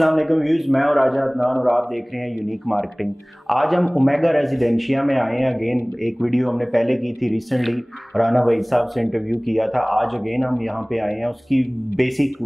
वालेकुम व्यूज़ मैं और राजा अदनान और आप देख रहे हैं यूनिक मार्केटिंग आज हम ओमेगा रेजिडेंशिया में आए हैं। अगेन एक वीडियो हमने पहले की थी रिसेंटली राना वही साहब से इंटरव्यू किया था। आज अगेन हम यहाँ पे आए हैं। उसकी बेसिक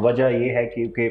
वजह ये है क्योंकि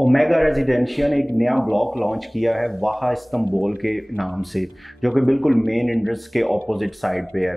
ओमेगा रेजिडेंशिया ने एक नया ब्लॉक लॉन्च किया है, वाहा इस्तंबोल के नाम से, जो कि बिल्कुल मेन इंडस्ट के ऑपोजिट साइड पे है।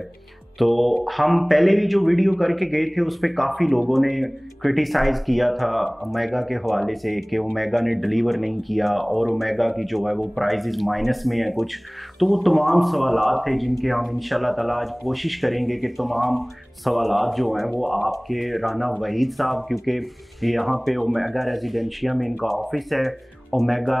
तो हम पहले भी जो वीडियो करके गए थे, उस पर काफ़ी लोगों ने क्रिटिसाइज़ किया था ओमेगा के हवाले से कि ओमेगा ने डिलीवर नहीं किया और ओमेगा की जो है वो प्राइजेज माइनस में है कुछ। तो वो तमाम सवाल थे जिनके हम इन ताला आज कोशिश करेंगे कि तमाम सवाल जो हैं वो आपके राना वहीद साहब, क्योंकि यहाँ पे ओमेगा रेजिडेंशिया में इनका ऑफ़िस है। ओमेगा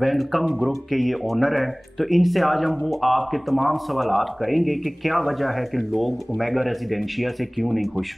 वेलकम ग्रुप के ये ओनर हैं तो इनसे आज हम वो आपके तमाम सवाल करेंगे कि क्या वजह है कि लोग ओमेगा रेजिडेंशिया से क्यों नहीं खुश?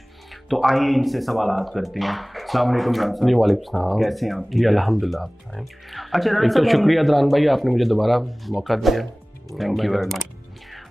तो आइए इनसे सवाल करते हैं। कैसे हैं आप? जी अल्हम्दुलिल्लाह अच्छा एक तो शुक्रिया दरान भाई आपने मुझे दोबारा मौका दिया। थैंक यू वेरी मच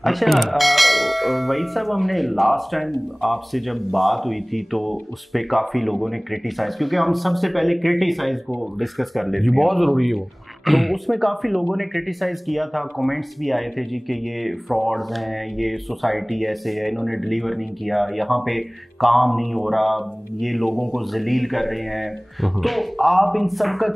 अच्छा वही साहब हमने लास्ट टाइम आपसे जब बात हुई थी तो उस पर काफ़ी लोगों ने क्रिटिसाइज क्योंकि हम सबसे पहले क्रिटिसाइज को डिस्कस कर लेते हैं। बहुत ज़रूरी है वो। तो उसमें काफ़ी लोगों ने क्रिटिसाइज किया था कमेंट्स भी आए थे जी कि ये फ्रॉड्स हैं ये सोसाइटी ऐसे है इन्होंने डिलीवर नहीं किया यहाँ पे काम नहीं हो रहा ये लोगों को जलील कर रहे हैं हम्म। तो आप इन सब का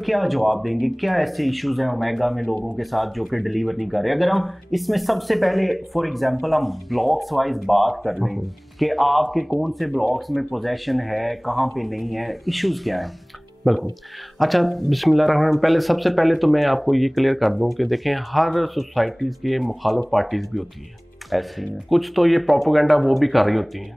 क्या जवाब देंगे क्या ऐसे इश्यूज़ हैं ओमेगा में लोगों के साथ जो कि डिलीवर नहीं कर रहे अगर हम इसमें सबसे पहले फॉर एग्ज़ाम्पल हम ब्लॉक्स वाइज बात कर लें हम्म। कि आपके कौन से ब्लॉक्स में पोजेशन है कहाँ पे नहीं है इश्यूज़ क्या है बिल्कुल। अच्छा बिस्मिल्लाह पहले सबसे पहले तो मैं आपको ये क्लियर कर दूँ कि देखें हर सोसाइटीज़ के मुखालफ पार्टीज़ भी होती हैं। ऐसी है। कुछ तो ये प्रोपोगंडा वो भी कर रही होती हैं।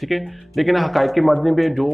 ठीक है? लेकिन हक़ के मदनी पे जो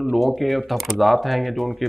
लोगों के तहफ़ात हैं या जो उनके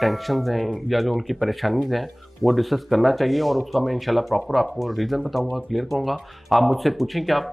टेंशन हैं या जो उनकी परेशानीज हैं वो डिस्कस करना चाहिए और उसका मैं इंशाल्लाह प्रॉपर आपको रीज़न बताऊँगा क्लियर करूँगा। आप मुझसे पूछें कि आप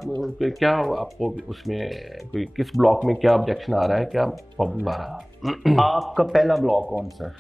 क्या आपको उसमें कोई किस ब्लॉक में क्या ऑब्जेक्शन आ रहा है क्या प्रॉब्लम आ रहा है? आपका पहला ब्लॉक कौन सा?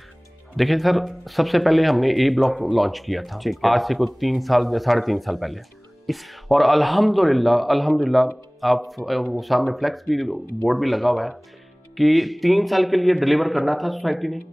देखिए सर सबसे पहले हमने ए ब्लॉक लॉन्च किया था। आज से कोई तीन साल या साढ़े तीन साल पहले। और अल्हम्दुलिल्लाह अल्हम्दुलिल्लाह आप वो सामने फ्लैक्स भी बोर्ड भी लगा हुआ है कि तीन साल के लिए डिलीवर करना था सोसाइटी ने।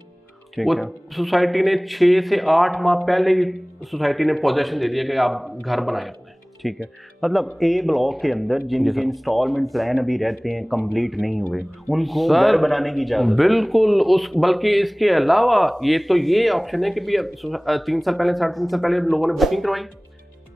वो सोसाइटी ने छः से आठ माह पहले ही सोसाइटी ने पोजेशन दे दिया कि आप घर बनाए अपने। ठीक है। मतलब ए ब्लॉक के अंदर जिनके इंस्टॉलमेंट प्लान अभी रहते हैं कंप्लीट नहीं हुए उनको घर बनाने की इजाज़त बिल्कुल उस बल्कि इसके अलावा ये तो ये ऑप्शन है कि भी तीन साल पहले साढ़े तीन साल पहले लोगों ने बुकिंग करवाई।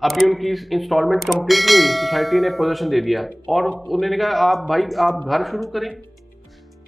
अभी उनकी इंस्टॉलमेंट कंप्लीट नहीं हुई सोसाइटी ने पोजीशन दे दिया। और उन्होंने कहा, आप भाई, आप घर शुरू करें।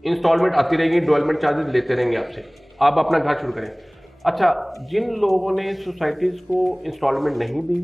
इंस्टॉलमेंट आती रहेगी डेवलपमेंट चार्जेस लेते रहेंगे आपसे। आप अपना घर शुरू करें। अच्छा जिन लोगों ने सोसाइटीज़ को इंस्टॉलमेंट नहीं दी,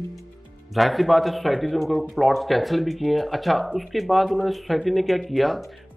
ज़ाहिर सी बात है सोसाइटीज़ उनको प्लॉट्स कैंसिल भी किए हैं। अच्छा उसके बाद उन्होंने सोसाइटी ने क्या किया?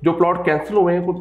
जो प्लॉट कैंसिल हुए हैं, कुछ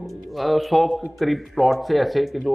सौ के करीब प्लॉट से ऐसे कि जो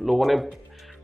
लोगों ने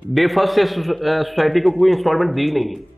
डे फ़र्स्ट से सोसाइटी को कोई इंस्टॉलमेंट दी नहीं है।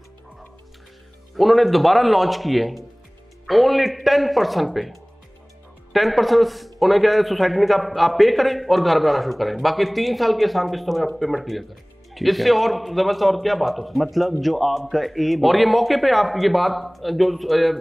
उन्होंने दोबारा लॉन्च किए ओनली टेन परसेंट पे। टेन परसेंट उन्हें क्या सोसाइटी ने कहा आप पे करें और घर बनाना शुरू करें। बाकी तीन साल की आसान किस्तों में आप पेमेंट क्लियर करें। इससे और ज़बरदस्त और क्या बात हो सकती मतलब जो आपका ए और ये मौके पे आप ये बात जो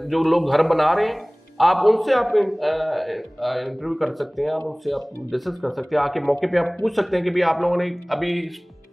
जो लोग घर बना रहे हैं आप उनसे आप इंटरव्यू कर सकते हैं आप उनसे आप डिस्कस कर सकते हैं। आके मौके पे आप पूछ सकते हैं कि भाई आप लोगों ने अभी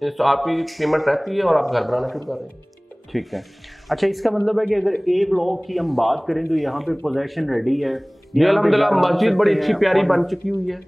आपकी पेमेंट रहती है और आप घर बनाना शुरू कर रहे हैं। ठीक है। अच्छा इसका मतलब है कि अगर ए ब्लॉक की हम बात करें तो यहाँ पे पोजेशन रेडी है। ये अलहमदिल्ला मस्जिद बड़ी अच्छी प्यारी बन चुकी हुई है।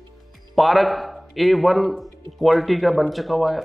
पार्क ए वन क्वालिटी का बन चुका हुआ है।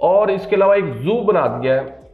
और इसके अलावा एक जू बना दिया है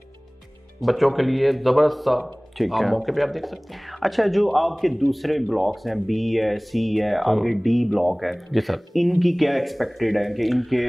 बच्चों के लिए ज़बरदस्त सा। ठीक है। मौके पे आप देख सकते हैं। अच्छा जो आपके दूसरे ब्लॉक्स हैं बी है सी है आगे डी। ब्लॉक है जी सर। इनकी क्या एक्सपेक्टेड है कि इनके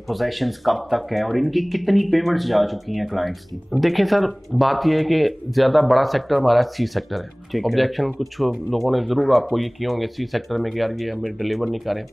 पोजेशंस uh, कब तक हैं और इनकी कितनी पेमेंट्स जा चुकी हैं क्लाइंट्स की? देखिए सर बात यह है कि ज़्यादा बड़ा सेक्टर हमारा सी सेक्टर है। ऑब्जेक्शन कुछ लोगों ने ज़रूर आपको ये किए होंगे सी सेक्टर में कि यार ये हमें डिलीवर नहीं करें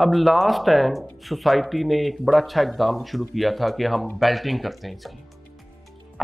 अब लास्ट टाइम सोसाइटी ने एक बड़ा अच्छा एग्ज़ाम शुरू किया था कि हम बेल्टिंग करते हैं इसकी।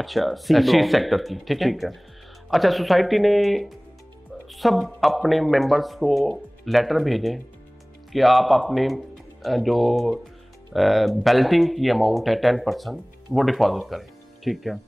अच्छा सी सेक्टर की ठीक है? अच्छा सोसाइटी ने सब अपने मेंबर्स को लेटर भेजें कि आप अपने जो बेल्टिंग की अमाउंट है टेन परसेंट वो डिपॉजिट करें। ठीक है।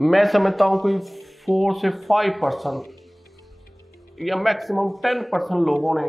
मैं समझता हूँ कोई फोर से फाइव परसेंट या मैक्सिमम टेन परसेंट लोगों ने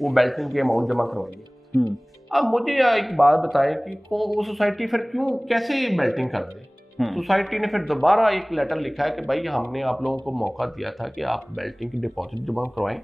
वो बेल्टिंग की अमाउंट जमा करवाई है। हम्म। अब मुझे एक बात बताएँ कि वो सोसाइटी फिर क्यों कैसे बेल्टिंग कर दे? सोसाइटी ने फिर दोबारा एक लेटर लिखा है कि भाई हमने आप लोगों को मौका दिया था कि आप बेल्टिंग की डिपॉजिट जमा करवाएँ।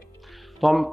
तो हम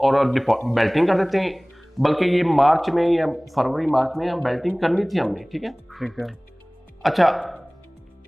और बेल्टिंग कर देते हैं। बल्कि ये मार्च में या फरवरी मार्च में हम बेल्टिंग करनी थी हमने ठीक है? ठीक है। अच्छा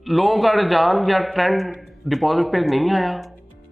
लोगों का रुझान या ट्रेंड डिपॉजिट पे नहीं आया।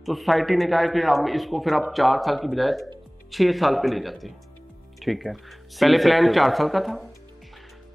तो सोसाइटी ने कहा कि हम इसको फिर आप चार साल की बजाय छः साल पे ले जाते हैं। ठीक है। पहले प्लान चार साल का था।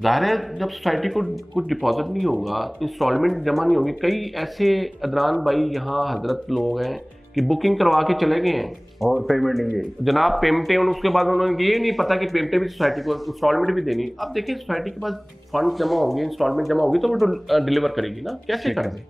ज़ाहिर है जब सोसाइटी को कुछ डिपॉजिट नहीं होगा इंस्टॉलमेंट जमा नहीं होगी कई ऐसे अदरान भाई यहाँ हज़रत लोग हैं कि बुकिंग करवा के चले गए हैं। और पेमेंट नहीं जनाब पेमेंटें उसके बाद उन्होंने ये नहीं पता कि पेमेंटें भी सोसाइटी को इंस्टॉलमेंट भी देनी। अब देखिए सोसाइटी के पास फंड जमा होंगे इंस्टॉलमेंट जमा होगी तो वो डिलीवर करेगी ना। कैसे कर दे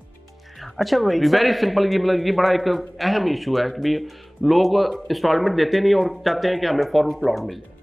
अच्छा वही वेरी सिंपल ये मतलब ये बड़ा एक अहम इशू है कि भाई लोग इंस्टॉलमेंट देते नहीं और चाहते हैं कि हमें फॉरन प्लॉट मिल जाए।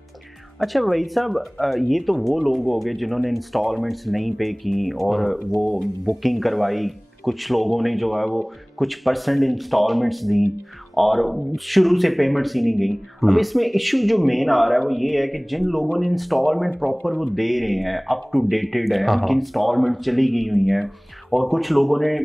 अच्छा वही साहब ये तो वो लोग हो गए जिन्होंने इंस्टॉलमेंट्स नहीं पे की और हाँ। वो बुकिंग करवाई कुछ लोगों ने जो है वो कुछ परसेंट इंस्टॉलमेंट्स दी और शुरू से पेमेंट्स ही नहीं गई अब हाँ। इसमें इशू जो मेन आ रहा है वो ये है कि जिन लोगों ने इंस्टॉलमेंट प्रॉपर वो दे रहे हैं अप टू डेटेड है हाँ, उनकी इंस्टॉलमेंट चली गई हुई है और कुछ लोगों ने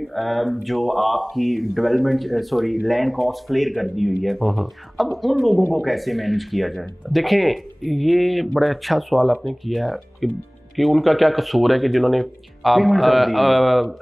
जो आपकी development sorry land cost clear कर दी हुई है। हाँ, हाँ। अब उन लोगों को कैसे मैनेज किया जाए? देखें ये बड़ा अच्छा सवाल आपने किया है कि, कि उनका क्या कसूर है कि जिन्होंने आप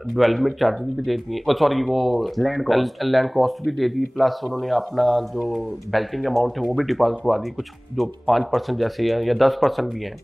डेवलपमेंट चार्जेस भी दे दिए। सॉरी वो लैंड कॉस्ट लैंड कॉस्ट भी दे दी प्लस उन्होंने अपना जो बेल्टिंग अमाउंट है वो भी डिपॉजिट करवा दी। कुछ जो पाँच परसेंट जैसे है या दस परसेंट भी हैं।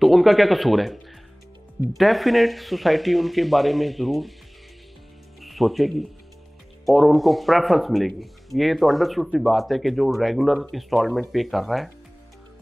तो उनका क्या कसूर है? डेफिनेट सोसाइटी उनके बारे में ज़रूर सोचेगी और उनको प्रेफरेंस मिलेगी। ये तो अंडरस्टूड की बात है कि जो रेगुलर इंस्टॉलमेंट पे कर रहा है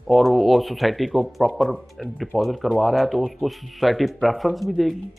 और वो सोसाइटी को प्रॉपर डिपॉजिट करवा रहा है तो उसको सोसाइटी प्रेफरेंस भी देगी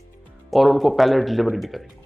और उनको पहले डिलीवरी भी करेगी।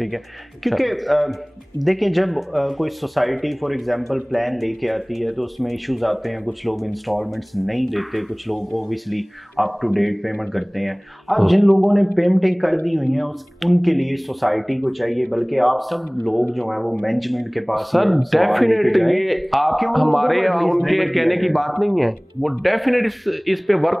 ठीक है? क्योंकि देखिए जब आ, कोई सोसाइटी फॉर एग्जांपल प्लान लेके आती है तो उसमें इश्यूज़ आते हैं। कुछ लोग इंस्टॉलमेंट्स नहीं देते कुछ लोग obviously up to date payment करते हैं। अब हाँ। जिन लोगों ने पेमेंटें कर दी हुई हैं उस उनके लिए सोसाइटी को चाहिए बल्कि आप सब लोग जो है वो मैनेजमेंट के पास सर डेफिनेट ये आप हमारे उनके कहने की बात नहीं है। वो डेफिनेट इस, इस पे वर्क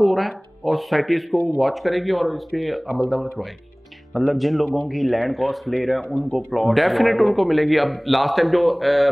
हो रहा है और सोसाइटी इसको वॉच करेगी और इस पे अमल दमल करवाएगी। मतलब जिन लोगों की लैंड कॉस्ट ले रहे हैं उनको प्लॉट डेफिनेट उनको मिलेगी। अब लास्ट टाइम जो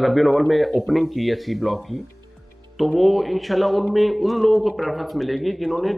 रबी नोवल में ओपनिंग की है सी ब्लॉक की तो वो इनशाला उनमें उन लोगों को प्रेफरेंस मिलेगी जिन्होंने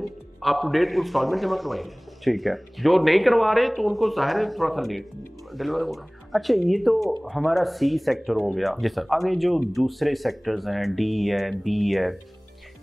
अप टू डेट इंस्टॉलमेंट जमा करवाई है। ठीक है। जो नहीं करवा रहे तो उनको ज़ाहिर है थोड़ा सा लेट डिलीवर होगा। अच्छा ये तो हमारा सी सेक्टर हो गया। जी सर। आगे जो दूसरे सेक्टर्स हैं डी है बी है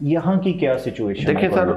यहाँ की क्या सिचुएशन देखिए सर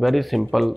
वेरी सिंपल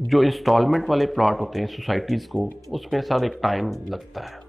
जो इंस्टॉलमेंट वाले प्लॉट होते हैं सोसाइटीज़ को उसमें सर एक टाइम लगता है।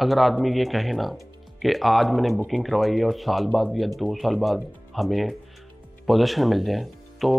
अगर आदमी ये कहे ना कि आज मैंने बुकिंग करवाई है और साल बाद या दो साल बाद हमें पोजीशन मिल जाए तो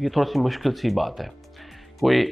ये थोड़ी सी मुश्किल सी बात है। कोई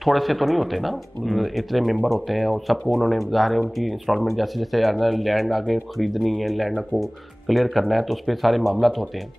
थोड़े से तो नहीं होते ना हम्म। इतने मेंबर होते हैं और सबको उन्होंने ज़ाहिर है उनकी इंस्टॉलमेंट जैसे जैसे लैंड आगे ख़रीदनी है लैंड को क्लियर करना है तो उस पर सारे मामला होते हैं।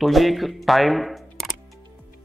तो ये एक टाइम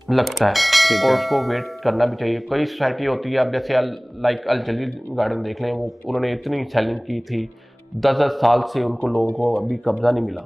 लगता है। और उसको वेट करना भी चाहिए। कई सोसाइटी होती है अब जैसे लाइक अल जलील गार्डन देख लें वो उन्होंने इतनी सेलिंग की थी दस दस साल से उनको लोगों को अभी कब्जा नहीं मिला।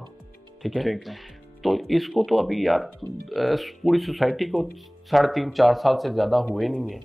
ठीक है? तो इसको तो अभी यार पूरी सोसाइटी को साढ़े तीन चार साल से ज़्यादा हुए नहीं है।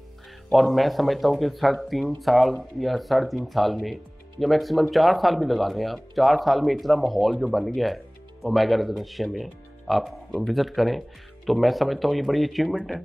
और मैं समझता हूँ कि साढ़े तीन साल या साढ़े तीन साल में या मैक्सिमम चार साल भी लगा लें आप। चार साल में इतना माहौल जो बन गया है ओमेगा रेजिडेंशिया में आप विज़िट करें। तो मैं समझता हूँ ये बड़ी अचीवमेंट है।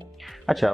अच्छा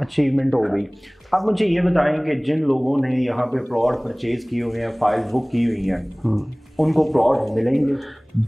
अचीवमेंट हो गई। आप मुझे ये बताएँ कि जिन लोगों ने यहाँ पे प्लॉट परचेज किए हुए हैं फ़ाइल बुक की हुई हैं हम्म। उनको प्लॉट मिलेंगे?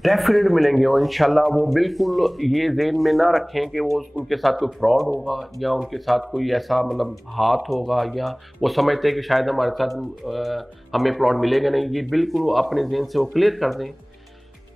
डेफिनेट मिलेंगे और इंशाल्लाह वो बिल्कुल ये जेन में ना रखें कि वो उनके साथ कोई फ्रॉड होगा या उनके साथ कोई ऐसा मतलब हाथ होगा या वो समझते हैं कि शायद हमारे साथ हमें प्लॉट मिलेगा नहीं। ये बिल्कुल अपने जेन से वो क्लियर कर दें।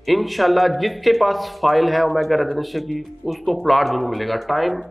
इनशाला जिसके पास फ़ाइल है ओमेगा रेजिडेंशियल की उसको प्लाट ज़रूर मिलेगा। टाइम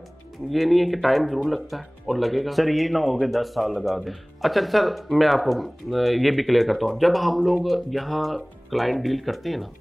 ये नहीं है कि टाइम ज़रूर लगता है और लगेगा। सर ये ना हो गया दस साल लगा दें। अच्छा सर मैं आपको ये भी क्लियर करता हूँ। जब हम लोग यहाँ क्लाइंट डील करते हैं ना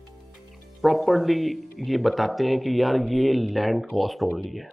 प्रॉपरली ये बताते हैं कि यार ये लैंड कॉस्ट ओनली है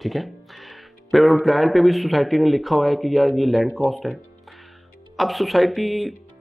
ठीक है? पेमेंट प्लान पे भी सोसाइटी ने लिखा हुआ है कि यार ये लैंड कॉस्ट है। अब सोसाइटी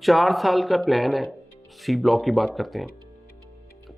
चार साल का प्लान है सी ब्लॉक की बात करते हैं।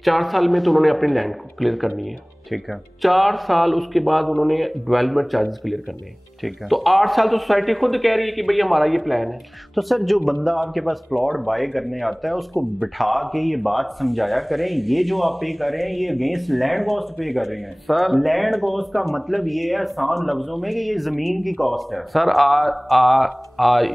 चार साल में तो उन्होंने अपनी लैंड को क्लियर करनी है। ठीक है। चार साल उसके बाद उन्होंने डेवलपमेंट चार्जेस क्लियर करने हैं। ठीक है। तो आठ साल तो सोसाइटी खुद कह रही है कि भाई हमारा ये प्लान है। तो सर जो बंदा आपके पास प्लॉट बाय करने आता है उसको बिठा के ये बात समझाया करें। ये जो आप पे कर रहे हैं ये अगेंस्ट लैंड कॉस्ट पे कर रहे हैं। सर। लैंड कॉस्ट का मतलब ये है आसान लफ्जों में कि ये ज़मीन की कॉस्ट है। सर आ, आ, आ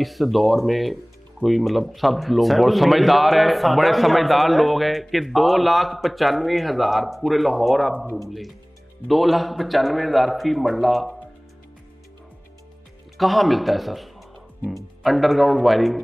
इस दौर में कोई मतलब सब लोग बहुत समझदार है बड़े समझदार है। लोग हैं कि दो लाख पचानवे हज़ार पूरे लाहौर आप घूम ले। दो लाख पचानवे हज़ार फ़ी मंडला कहाँ मिलता है सर? हम्म, अंडरग्राउंड वायरिंग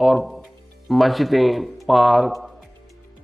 और मस्जिदें पार्क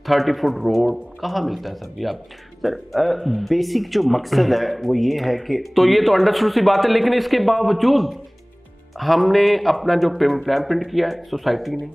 थर्टी फुट रोड कहाँ मिलता है सर ये आप? सर बेसिक जो मकसद है वो ये है कि तो ये तो अंडरस्टूड सी बात है लेकिन इसके बावजूद हमने अपना जो प्लान प्रिंट किया है सोसाइटी ने,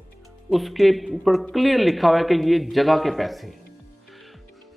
उसके ऊपर क्लियर लिखा हुआ है कि ये जगह के पैसे हैं।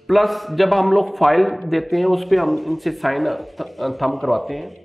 प्लस जब हम लोग फ़ाइल देते हैं, उस पर हम इनसे साइन थम करवाते हैं।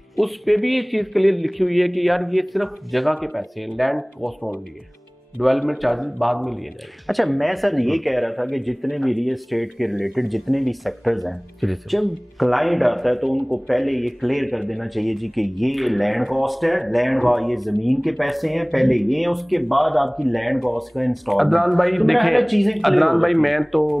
उस पर भी ये चीज़ क्लियर लिखी हुई है कि यार ये सिर्फ़ जगह के पैसे हैं लैंड कॉस्ट ओनली है। डेवलपमेंट चार्जेस बाद में लिए जाएँगे। अच्छा मैं सर ये कह रहा था कि जितने भी रियल स्टेट के रिलेटेड जितने भी सेक्टर्स हैं जब क्लाइंट आता है तो उनको पहले ये क्लियर कर देना चाहिए जी कि ये लैंड कॉस्ट है लैंड का ये ज़मीन के पैसे हैं पहले ये है उसके बाद आपकी लैंड कॉस्ट का इंस्टॉल अदरान भाई तो चीज़ें अदरान भाई मैं तो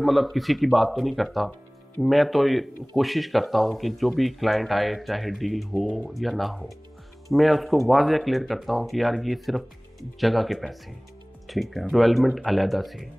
मतलब किसी की बात तो नहीं करता। मैं तो कोशिश करता हूँ कि जो भी क्लाइंट आए चाहे डील हो या ना हो मैं उसको वाजह क्लियर करता हूँ कि यार ये सिर्फ़ जगह के पैसे हैं। ठीक है। डेवलपमेंट अलहदा से है।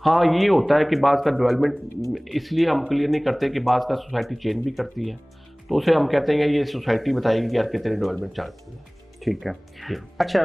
हाँ ये होता है कि बाज़ का डेवलपमेंट इसलिए हम क्लियर नहीं करते कि बाज़ का सोसाइटी चेंज भी करती है। तो उसे हम कहते हैं ये सोसाइटी बताएगी कि यार कितने डेवलपमेंट चार्ज है। ठीक है। अच्छा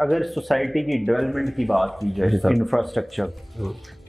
अगर सोसाइटी की डेवलपमेंट की बात की जाए इंफ्रास्ट्रक्चर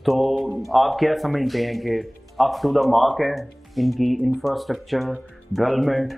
तो आप क्या समझते हैं कि अप टू द मार्क है इनकी इंफ्रास्ट्रक्चर डेवलपमेंट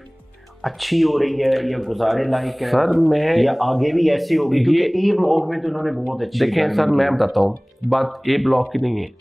अच्छी हो रही है या गुजारे लायक है सर मैं या आगे भी ऐसी होगी? ये- क्योंकि ए ब्लॉक में तो उन्होंने बहुत अच्छी देखें सर मैं बताता हूँ बात ए ब्लॉक की नहीं है।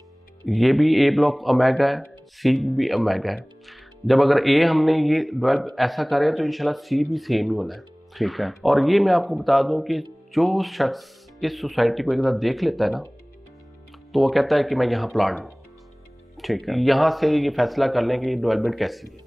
ये भी ए ब्लॉक अमेगा है सी भी अमेगा है। जब अगर ए हमने ये डेवलप ऐसा करे तो इंशाल्लाह सी भी सेम ही होना है। ठीक है। और ये मैं आपको बता दूँ कि जो शख्स इस सोसाइटी को एक बार देख लेता है ना तो वो कहता है कि मैं यहाँ प्लाट लूँ। ठीक है। यहाँ से ये फैसला कर लें कि डेवलपमेंट कैसी है।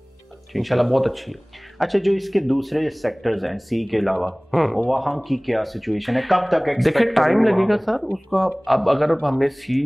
इंशाल्लाह बहुत अच्छी है। अच्छा जो इसके दूसरे सेक्टर्स हैं सी के अलावा हम्म। वहाँ की क्या सिचुएशन है? कब तक देखिए टाइम लगेगा सर उसका अब अगर हमने सी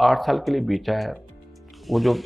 आठ साल के लिए बेचा है वो जो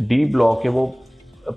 डी ब्लॉक है वो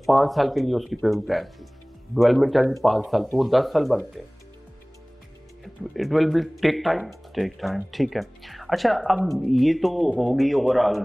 पाँच साल के लिए उसकी पेमेंट प्लान थी। डेवलपमेंट चार्ज पाँच साल तो वो दस साल बनते हैं। It will be take time take time ठीक है। अच्छा अब ये तो होगी ओवरऑल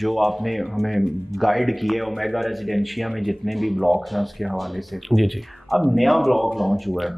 जो आपने हमें गाइड किया है ओमेगा रेजिडेंशिया में जितने भी ब्लॉक्स हैं उसके हवाले से। जी जी। अब नया ब्लॉक लॉन्च हुआ है।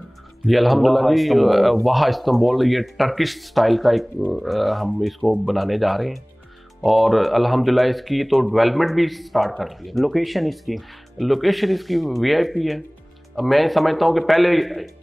जी अल्हम्दुलिल्लाह जी। वहाँ इस्तांबुल ये टर्किश स्टाइल का एक हम इसको बनाने जा रहे हैं। और अल्हम्दुलिल्लाह इसकी तो डेवलपमेंट भी स्टार्ट कर दी है। लोकेशन इसकी? लोकेशन इसकी वीआईपी है। मैं समझता हूँ कि पहले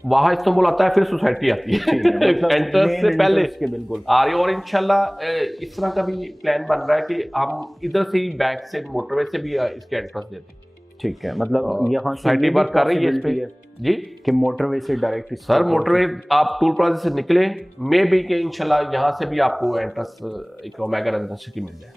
वहाँ इस्तांबुल आता है फिर सोसाइटी आती है, एंट्रेंस main से पहले बिल्कुल। आ रही और इनशाला इस तरह का भी प्लान बन रहा है कि हम इधर से ही बैक से मोटरवे से भी इसके एंट्रेंस देते हैं ठीक है मतलब यहाँ से society ये भी कर रही है इस पे। जी? कि मोटरवे से डायरेक्ट सर मोटरवे आप टूल प्लाजा से निकले मे भी कि इंशाल्लाह यहाँ से भी आपको एंट्रेंस एक ओमेगा रेजिडेंसी की मिल जाए।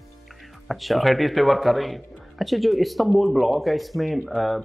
अच्छा। सोसाइटी इस पे वर्क कर रही है। अच्छा जो इस्तांबुल ब्लॉक है इसमें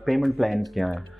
पेमेंट प्लान क्या हैं?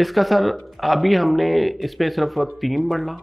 इसका सर अभी हमने इस पे सिर्फ़ तीन मरला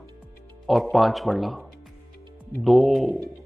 और पाँच मरला। दो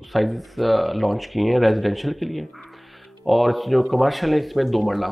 साइज़ लॉन्च किए हैं रेजिडेंशियल के लिए। और जो कमर्शियल है इसमें दो मरला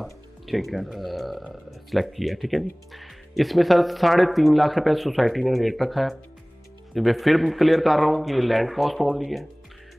ठीक है। सेलेक्ट किया है ठीक है जी। इसमें सर साढ़े तीन लाख रुपए सोसाइटी ने रेट रखा है। मैं फिर क्लियर कर रहा हूँ कि ये लैंड कॉस्ट ओनली है।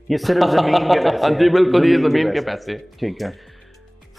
ये सिर्फ़ ज़मीन के पैसे हाँ। जी बिल्कुल ये ज़मीन के पैसे। ठीक है।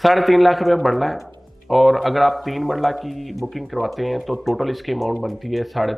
साढ़े तीन लाख रुपये बढ़ला है। और अगर आप तीन मरला की बुकिंग करवाते हैं तो टोटल इसकी अमाउंट बनती है साढ़े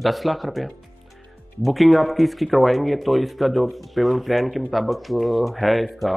दस लाख रुपया। बुकिंग आपकी इसकी करवाएँगे तो इसका जो पेमेंट प्लान के मुताबिक है इसका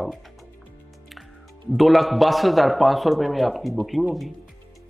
दो लाख बासठ हज़ार पाँच सौ रुपये में आपकी बुकिंग होगी।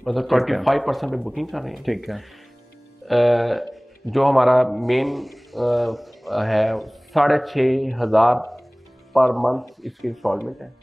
मतलब ट्वेंटी फाइव परसेंट पे बुकिंग कर रहे हैं। ठीक है। जो हमारा मेन है साढ़े छः हज़ार पर मंथ इसकी इंस्टॉलमेंट है।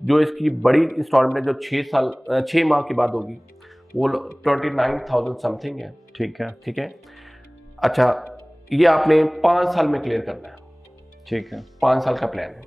जो इसकी बड़ी इंस्टॉलमेंट है जो छः साल छः माह के बाद होगी वो ट्वेंटी नाइन थाउज़ेंड समथिंग है। ठीक है। ठीक है? अच्छा ये आपने पाँच साल में क्लियर करना है। ठीक है। पाँच साल का प्लान है।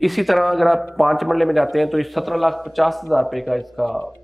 इसी तरह अगर आप पाँच मरले में जाते हैं तो इस सत्रह लाख पचास हज़ार रुपये का इसका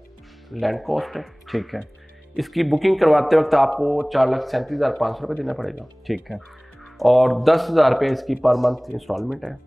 लैंड कॉस्ट है। ठीक है। इसकी बुकिंग करवाते वक्त आपको चार लाख सैंतीस हज़ार पाँच सौ रुपये देना पड़ेगा। ठीक है। और दस हज़ार रुपये इसकी पर मंथ इंस्टॉलमेंट है।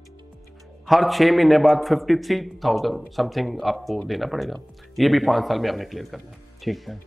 हर छः महीने बाद फिफ्टी थ्री थाउज़ेंड समथिंग आपको देना पड़ेगा। ये भी पाँच साल में आपने क्लियर करना है। ठीक है।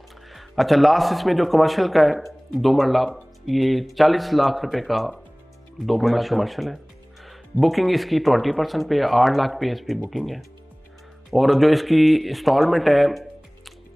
अच्छा लास्ट इसमें जो कमर्शियल का है दो मरला ये चालीस लाख रुपए का दो मरला। कमर्शियल है। बुकिंग इसकी ट्वेंटी परसेंट पे आठ लाख पे इस पे बुकिंग है। और जो इसकी इंस्टॉलमेंट है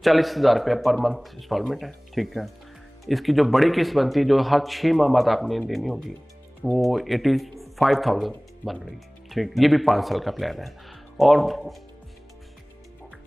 चालीस हज़ार रुपये पर मंथ इंस्टॉलमेंट है। ठीक है। इसकी जो बड़ी किस्त बनती है जो हर छः माह बाद आपने देनी होगी वो एटी फाइव थाउज़ेंड बन रही है। ठीक ये भी पाँच साल का प्लान है। और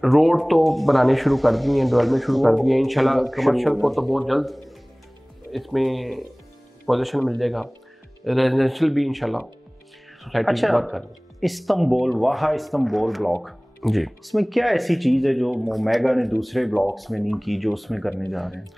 रोड तो बनाने शुरू कर दिए हैं डेवलपमेंट शुरू कर दिए हैं। इंशाल्लाह कमर्शियल को तो बहुत जल्द इसमें पोजीशन मिल जाएगा। रेजिडेंशियल भी इंशाल्लाह सोसाइटी अच्छा। कर इस्तंबुल वाहा इस्तंबुल ब्लॉक। जी। इसमें क्या ऐसी चीज़ है जो ओमेगा ने दूसरे ब्लॉक्स में नहीं की जो उसमें करने जा रहे हैं?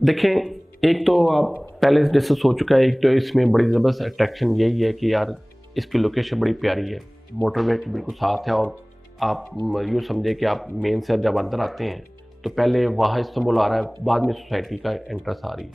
देखें एक तो आप पहले जैसे हो चुका है एक तो इसमें बड़ी ज़बरदस्त अट्रैक्शन यही है कि यार इसकी लोकेशन बड़ी प्यारी है। मोटरवे के बिल्कुल साथ है और आप यूँ समझे कि आप मेन से जब अंदर आते हैं तो पहले वहाँ इस्तेमाल आ रहा है बाद में सोसाइटी का एंट्रेंस आ रही है।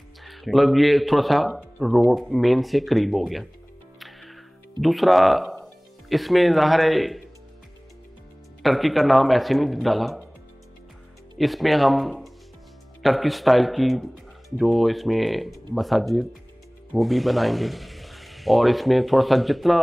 मतलब ये थोड़ा सा रोड मेन से करीब हो गया। दूसरा इसमें ज़ाहिर है टर्की का नाम ऐसे नहीं डाला। इसमें हम टर्की स्टाइल की जो इसमें मसाजिद वो भी बनाएँगे। और इसमें थोड़ा सा जितना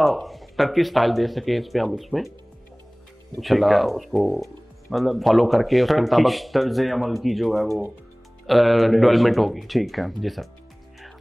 टर्की स्टाइल दे सके इसमें हम इसमें इंशाल्लाह उसको मतलब फॉलो करके उसके मुताबिक तर्ज अमल की जो है वो डेवलपमेंट होगी। ठीक है। जी सर।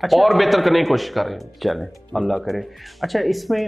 अच्छा और बेहतर करने की कोशिश कर। रहे हैं चले अल्लाह करे। अच्छा इसमें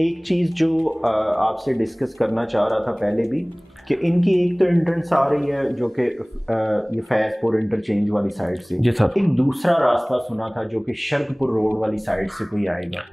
एक चीज़ जो आपसे डिस्कस करना चाह रहा था पहले भी कि इनकी एक तो एंट्रेंस आ रही है जो कि ये फैजपुर इंटरचेंज वाली साइड से। जी सर। एक दूसरा रास्ता सुना था जो कि शर्कपुर रोड वाली साइड से कोई आएगा।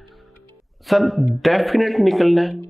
सर डेफिनेट निकलना है।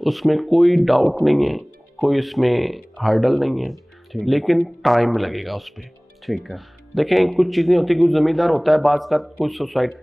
उसमें कोई डाउट नहीं है कोई उसमें हर्डल नहीं है लेकिन टाइम लगेगा उस पर ठीक है। देखें कुछ चीज़ें होती हैं कोई ज़मींदार होता है बाज़ का कोई सोसाइट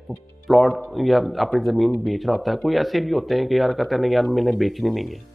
प्लॉट या अपनी ज़मीन बेच रहा होता है कोई ऐसे भी होते हैं कि यार कहते हैं नहीं यार मैंने बेचनी नहीं है।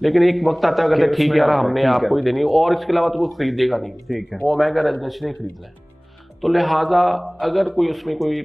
लेकिन एक वक्त आता है कहते हैं ठीक है यार हमने आपको ही। देनी है और इसके अलावा तो कोई खरीदेगा नहीं। ठीक है। वो ओमेगा रेजिडेंशियल ही खरीदना है। तो लिहाजा अगर कोई उसमें कोई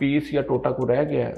पीस या टोटा को रह गया है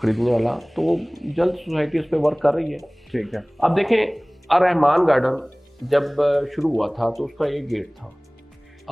खरीदने वाला तो वो जल्द सोसाइटी उस पर वर्क कर रही है। ठीक है। अब देखें रहमान गार्डन जब शुरू हुआ था तो उसका एक गेट था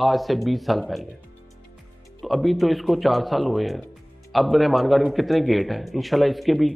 आज से 20 साल पहले। तो अभी तो इसको चार साल हुए हैं। अब रहमान गार्डन कितने गेट हैं? इंशाल्लाह इसके भी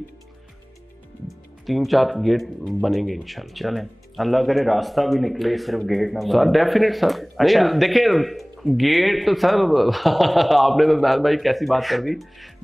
तीन चार गेट बनेंगे इंशाल्लाह। चलें। अल्लाह करे रास्ता भी निकले सिर्फ़ गेट ना सर डेफिनेट सर। अच्छा। नहीं देखें गेट सर आपने तो नाज भाई कैसी बात कर दी।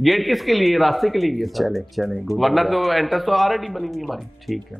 गेट किसके लिए? रास्ते के लिए चले चले वरना तो एंट्रेंस तो ऑलरेडी बनी हुई हमारी। ठीक है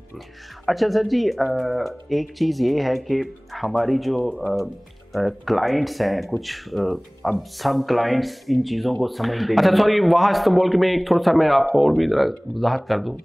अच्छा सर जी एक चीज़ ये है कि हमारी जो क्लाइंट्स हैं कुछ अब सब क्लाइंट्स इन चीज़ों को समझते अच्छा। सॉरी वहाँ इस्तेमाल के मैं एक थोड़ा सा मैं आपको और भी जरा वजाहत कर दूँ।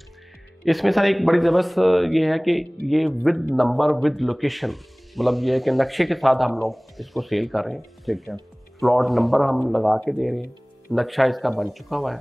इसमें सर एक बड़ी ज़बरदस्त ये है कि ये विद नंबर विद लोकेशन मतलब ये है कि नक्शे के साथ हम लोग इसको सेल कर रहे हैं। ठीक है। प्लॉट नंबर हम लगा के दे रहे हैं। नक्शा इसका बन चुका हुआ है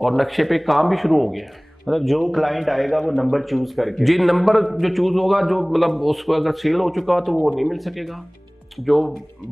और नक्शे पे काम भी शुरू हो गया है। मतलब जो क्लाइंट आएगा वो नंबर चूज़ करके। जी नंबर जो चूज़ होगा जो मतलब उसको अगर सेल हो चुका हो तो वो नहीं मिल सकेगा। जो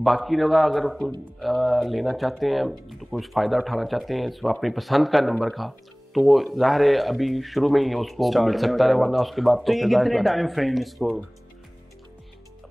बाकी होगा अगर कोई लेना चाहते हैं तो कुछ फ़ायदा उठाना चाहते हैं अपनी पसंद का नंबर का तो ज़ाहिर है अभी शुरू में ही उसको मिल सकता है वरना उसके बाद तो तो ये कितने टाइम फ्रेम इसको?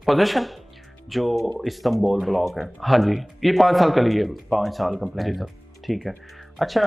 पोजीशन जो इस्तंबुल ब्लॉक है। हाँ जी ये पाँच साल का लिए पाँच साल का प्लान है। ठीक है। अच्छा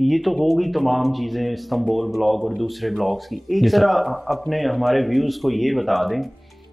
ये तो होगी तमाम चीज़ें इस्तंबुल ब्लॉग और दूसरे ब्लॉग्स की। एक। ज़रा अपने हमारे व्यूज़ को ये बता दें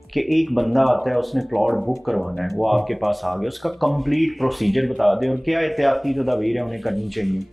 कि एक बंदा आता है उसने प्लॉट बुक करवाना है वो आपके पास आ गया उसका कंप्लीट प्रोसीजर बता दें और क्या एहतियाती तदावीर है उन्हें करनी चाहिए।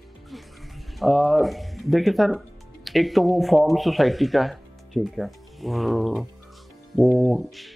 देखिए सर एक तो वो फॉर्म सोसाइटी का है ठीक है। हम्म, वो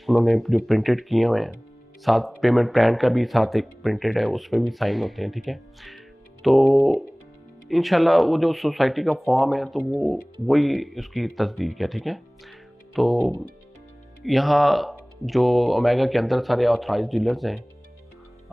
उन्होंने जो प्रिंटेड किए हुए हैं साथ पेमेंट प्लान का भी साथ एक प्रिंटेड है उस पर भी साइन होते हैं ठीक है। तो इंशाल्लाह वो जो सोसाइटी का फॉर्म है तो वो वही उसकी तस्दीक है ठीक है। तो यहाँ जो ओमेगा के अंदर सारे ऑथराइज डीलर्स हैं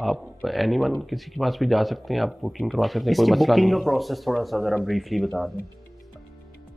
आप एनीवन किसी के पास भी जा सकते हैं आप बुकिंग करवा सकते हैं कोई मसला बुकिंग नहीं का प्रोसेस थोड़ा सा ज़रा ब्रीफली बता दें।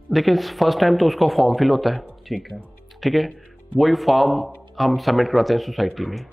देखिए फ़र्स्ट टाइम तो उसका फॉर्म फिल होता है। ठीक है। ठीक है? वही फॉर्म हम सबमिट कराते हैं सोसाइटी में।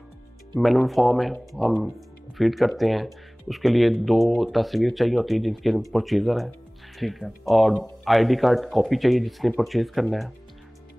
मैनुअल फॉर्म है हम फ़ीड करते हैं। उसके लिए दो तस्वीर चाहिए होती है जिनके परचेज़र हैं। ठीक है। और आईडी कार्ड कॉपी चाहिए जिसने परचेज करना है।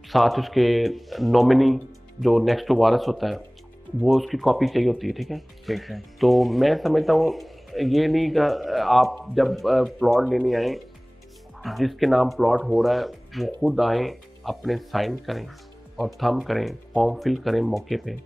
साथ उसके नॉमिनी जो नेक्स्ट वारस होता है वो उसकी कॉपी चाहिए होती है ठीक है? ठीक है। तो मैं समझता हूँ ये नहीं कि आप जब प्लॉट लेने आए जिसके नाम प्लॉट हो रहा है वो खुद आए अपने साइन करें और थम करें फॉर्म फिल करें मौके पे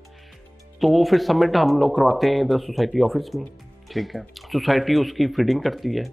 तो वो फिर सबमिट हम लोग करवाते हैं इधर सोसाइटी ऑफ़िस में। ठीक है। सोसाइटी उसकी फीडिंग करती है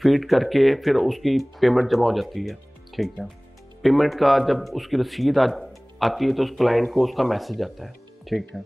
फ़ीड करके फिर उसकी पेमेंट जमा हो जाती है। ठीक है। पेमेंट का जब उसकी रसीद आ, आती है तो उस क्लाइंट को उसका मैसेज आता है। ठीक है।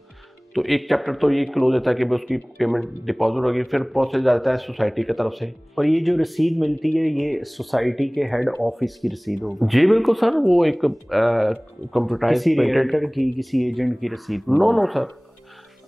तो एक चैप्टर तो ये क्लोज होता है कि भाई उसकी पेमेंट डिपॉजिट होगी फिर प्रोसेस जाता है सोसाइटी की तरफ़ से। और ये जो रसीद मिलती है ये सोसाइटी के हेड ऑफ़िस की रसीद होगी। जी बिल्कुल सर वो एक कंप्यूटराइज की किसी एजेंट की रसीद नो नो सर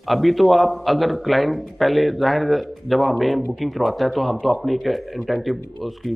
अभी तो आप अगर क्लाइंट पहले ज़ाहिर जब हमें बुकिंग करवाता है तो हम तो अपनी एक इंटेंटिव उसकी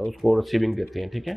उसको रिसीविंग देते हैं ठीक है?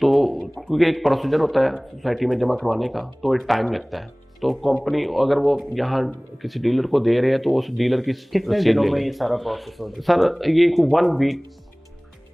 तो क्योंकि एक प्रोसीजर होता है सोसाइटी में जमा करवाने का तो एक टाइम लगता है। तो कंपनी अगर वो यहाँ किसी डीलर को दे रहे हैं तो उस डीलर की कितने दिनों में ये सारा प्रोसेस हो सर ये वन वीक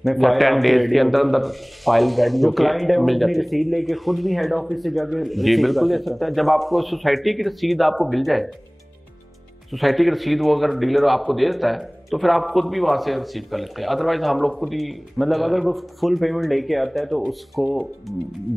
या टेन डेज़ के अंदर अंदर फ़ाइल जो क्लाइंट है मिल जाती है। रसीद लेके खुद भी हेड ऑफ़िस से जाके जी बिल्कुल दे सकता है। जब आपको सोसाइटी की रसीद आपको मिल जाए सोसाइटी की रसीद वो अगर डीलर आपको दे देता है तो फिर आप खुद भी वहाँ से रिसीव कर लेते हैं। अदरवाइज़ हम लोग खुद ही मतलब अगर वो फुल पेमेंट लेके आता है तो उसको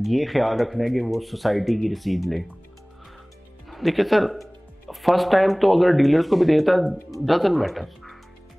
ये ख्याल रखना है कि वो सोसाइटी की रसीद ले। देखिए सर फ़र्स्ट टाइम तो अगर डीलर्स को भी देता है डजेंट मैटर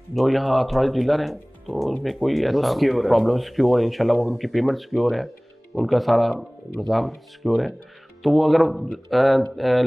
जो यहाँ ऑथोराइज डीलर हैं तो उसमें कोई ऐसा प्रॉब्लम सिक्योर है इंशाल्लाह वो उनकी पेमेंट सिक्योर है उनका सारा निज़ाम सिक्योर है। तो वो अगर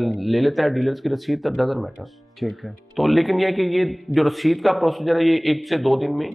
ले लेता है डीलर्स की रसीद तो डजेंट मैटर ठीक है। तो लेकिन यह कि ये जो रसीद का प्रोसीजर है ये एक से दो दिन में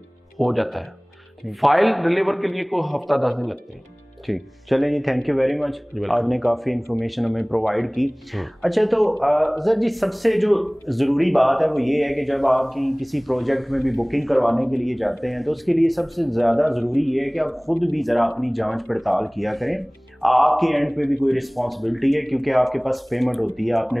हो जाता है। फ़ाइल डिलीवर के लिए कोई हफ़्ता दस दिन लगते हैं। ठीक। चलें जी थैंक यू वेरी मच आपने काफ़ी इन्फॉर्मेशन हमें प्रोवाइड की। हम्म। अच्छा तो सर जी सबसे जो ज़रूरी बात है वो ये है कि जब आप कहीं किसी प्रोजेक्ट में भी बुकिंग करवाने के लिए जाते हैं तो उसके लिए सबसे ज़्यादा ज़रूरी ये है कि आप खुद भी ज़रा अपनी जाँच पड़ताल किया करें। आपके एंड पे भी कोई रिस्पॉन्सिबिलिटी है क्योंकि आपके पास पेमेंट होती है आपने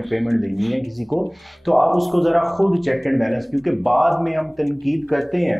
पेमेंट देनी है किसी को तो आप उसको ज़रा खुद चेक एंड बैलेंस क्योंकि बाद में हम तनकीद करते हैं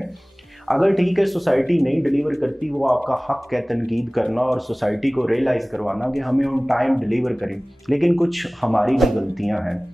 अगर ठीक है, सोसाइटी नहीं डिलीवर करती, वो आपका हक है तनकीद करना और सोसाइटी को रियलाइज़ करवाना कि हमें उन टाइम डिलीवर करें। लेकिन कुछ हमारी भी गलतियाँ हैं।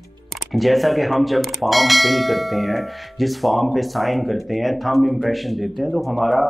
जैसा कि हम जब फॉर्म फिल करते हैं, जिस फॉर्म पे साइन करते हैं थम इम्प्रेशन देते हैं तो हमारा,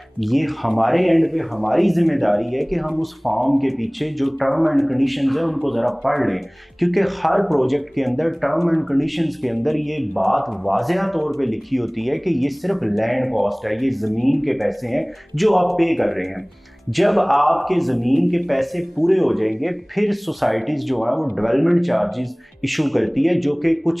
ये हमारे एंड पे हमारी ज़िम्मेदारी है कि हम उस फॉर्म के पीछे जो टर्म एंड कंडीशंस है, उनको ज़रा पढ़ लें। क्योंकि हर प्रोजेक्ट के अंदर टर्म एंड कंडीशंस के अंदर ये बात वाजह तौर पे लिखी होती है कि ये सिर्फ़ लैंड कॉस्ट है, ये ज़मीन के पैसे हैं जो आप पे कर रहे हैं। जब आपके ज़मीन के पैसे पूरे हो जाएँगे फिर सोसाइटीज़ जो है वो डेवलपमेंट चार्जेस इशू करती है जो कि कुछ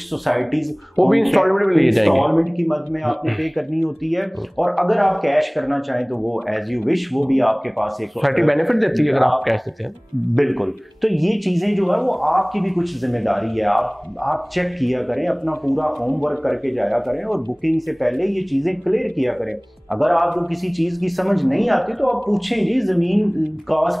सोसाइटीज़ वो भी installment में लिए। इंस्टॉलमेंट की मद में आपने पे करनी होती है। और अगर आप कैश करना चाहें तो वो एज यू विश वो भी आपके पास एक सोसाइटी बेनिफिट देती है अगर आप कैश देते हैं। बिल्कुल। तो ये चीज़ें जो है वो आपकी भी कुछ ज़िम्मेदारी है। आप आप चेक किया करें अपना पूरा होमवर्क करके जाया करें और बुकिंग से पहले ये चीज़ें क्लियर किया करें। अगर आपको किसी चीज़ की समझ नहीं आती तो आप पूछें जी ज़मीन कॉस्ट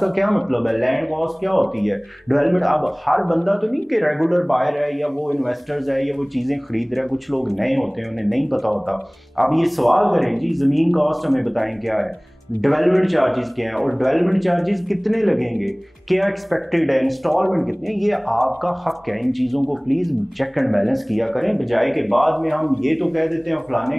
का क्या मतलब है? लैंड कॉस्ट क्या होती है? डेवलपमेंट अब हर बंदा तो नहीं कि रेगुलर बायर है या वो इन्वेस्टर्स है या वो चीज़ें खरीद रहे हैं। कुछ लोग नए होते हैं, उन्हें नहीं पता होता। अब ये सवाल करें जी, ज़मीन कॉस्ट हमें बताएँ क्या है? डेवलपमेंट चार्जेस क्या है और डेवलपमेंट चार्जेस कितने लगेंगे? क्या एक्सपेक्टेड है? इंस्टॉलमेंट कितने? ये आपका हक है। इन चीज़ों को प्लीज़ चेक एंड बैलेंस किया करें। बजाय के बाद में हम ये तो कह देते हैं, फलाने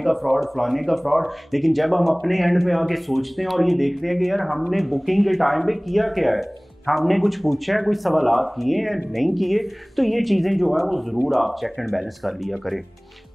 का फ्रॉड फलाने का फ्रॉड लेकिन जब हम अपने एंड पे आके सोचते हैं और ये देखते हैं कि यार हमने बुकिंग के टाइम पे किया क्या है? हमने कुछ पूछा है, कुछ सवाल आप किए हैं, नहीं किए? तो ये चीज़ें जो है वो ज़रूर आप चेक एंड बैलेंस कर लिया करें।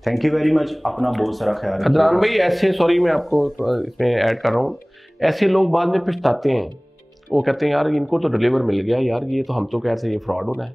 थैंक यू वेरी मच अपना बहुत सारा ख्याल। अदनान भाई, ऐसे सॉरी मैं आपको इसमें ऐड कर रहा हूँ। ऐसे लोग बाद में पछताते हैं। वो कहते हैं, यार, इनको तो डिलीवर मिल गया यार, ये तो हम तो कह रहे थे ये फ्रॉड होना है।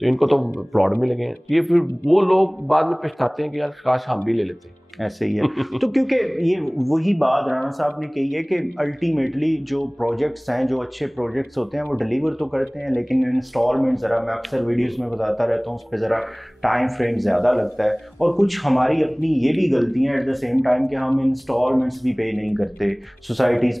तो इनको तो फ्रॉड मिल गए हैं। ये फिर वो लोग बाद में पछताते हैं कि, यार, काश हम भी ले लेते। ऐसे ही है। तो क्योंकि ये वही बात राना साहब ने कही है कि अल्टीमेटली जो प्रोजेक्ट्स हैं जो अच्छे प्रोजेक्ट्स होते हैं वो डिलीवर तो करते हैं लेकिन इंस्टॉलमेंट ज़रा मैं अक्सर वीडियोस में बताता रहता हूँ उस पर ज़रा टाइम फ्रेम ज़्यादा लगता है। और कुछ हमारी अपनी ये भी गलतियाँ एट द सेम टाइम कि हम इंस्टॉलमेंट्स भी पे नहीं करते। सोसाइटीज़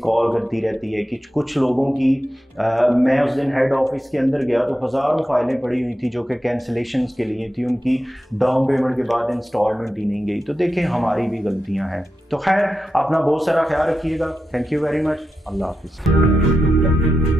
कॉल करती रहती है कि कुछ लोगों की आ, मैं उस दिन हेड ऑफ़िस के अंदर गया तो हज़ारों फाइलें पड़ी हुई थी जो कि कैंसिलेशन के लिए थी उनकी डाउन पेमेंट के बाद इंस्टॉलमेंट ही नहीं गई। तो देखें हमारी भी गलतियाँ हैं। तो खैर, अपना बहुत सारा ख्याल रखिएगा। थैंक यू वेरी मच अल्लाह हाफिज़।